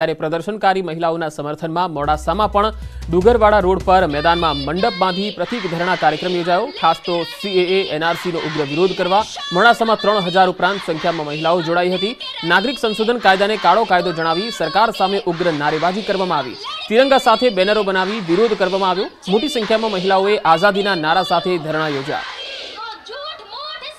ત્યારે પ્રદર્શનકારી મહિલાઓના સમર્થનમાં મોડાસામાં પણ ડુગરવાડા રોડ પર મેદાનમાં મંડપ બાંધી પ્રતિક ધરણા કાર્યક્રમ યોજાયો. ખાસ તો સીએએ એનઆરસીનો ઉગ્ર વિરોધ કરવા મોડાસામાં ત્રણ ઉપરાંત સંખ્યામાં મહિલાઓ જોડાઈ હતી. નાગરિક સંશોધન કાયદાને કાળો કાયદો જણાવી સરકાર સામે ઉગ્ર નારેબાજી કરવામાં આવી. તિરંગા સાથે બેનરો બનાવી વિરોધ કરવામાં આવ્યો. મોટી સંખ્યામાં મહિલાઓએ આઝાદીના નારા સાથે ધરણા યોજ્યા.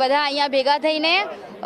બધા અહીંયા ભેગા થઈને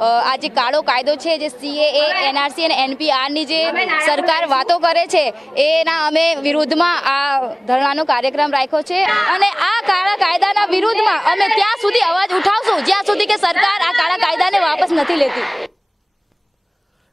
આ જે કાળો કાયદો છે, જે સીએએ એનઆરસી અને એનપીઆરની જે સરકાર વાતો કરે છે, એના અમે વિરુદ્ધમાં આ ધરણાનો કાર્યક્રમ રાખ્યો છે. અને આ કાળા કાયદાના વિરુદ્ધમાં અમે ત્યાં સુધી અવાજ ઉઠાવશું, જ્યાં સુધી કે સરકાર આ કાળા કાયદાને વાપસ નથી લેતી.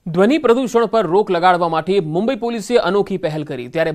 ધ્વનિ પ્રદૂષણ પર રોક લગાડવા માટે મુંબઈ પોલીસે અનોખી પહેલ કરી, ત્યારે